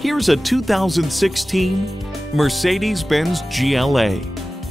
Here's a 2016 Mercedes-Benz GLA.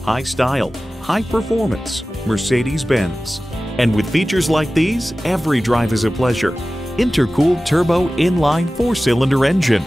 High style, high performance, Mercedes-Benz. And with features like these, every drive is a pleasure. Intercooled turbo inline four-cylinder engine,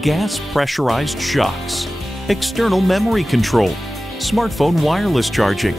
gas pressurized shocks, external memory control, smartphone wireless charging,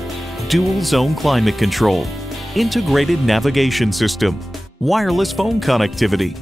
dual zone climate control, integrated navigation system, wireless phone connectivity,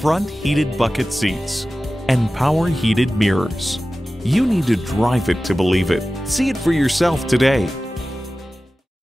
front heated bucket seats, and power heated mirrors. You need to drive it to believe it. See it for yourself today.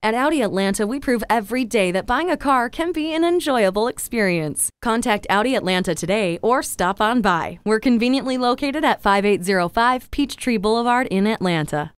At Audi Atlanta, we prove every day that buying a car can be an enjoyable experience. Contact Audi Atlanta today or stop on by. We're conveniently located at 5805 Peachtree Boulevard in Atlanta.